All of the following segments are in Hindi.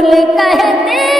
कहते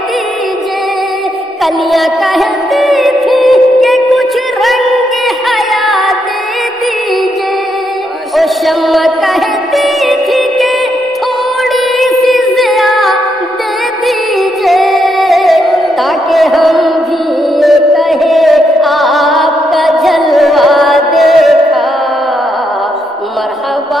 मरहबा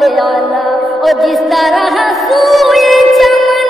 ले आना और जिस तरह सूए चमन,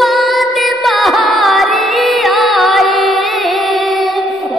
बात बहारी आई।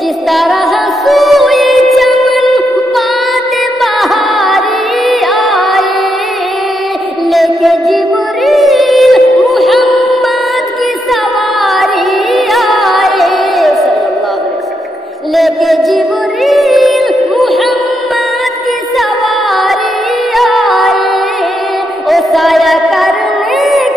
जिस तरह सूए चमन, बात बहारी आए लेके जी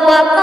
Bapa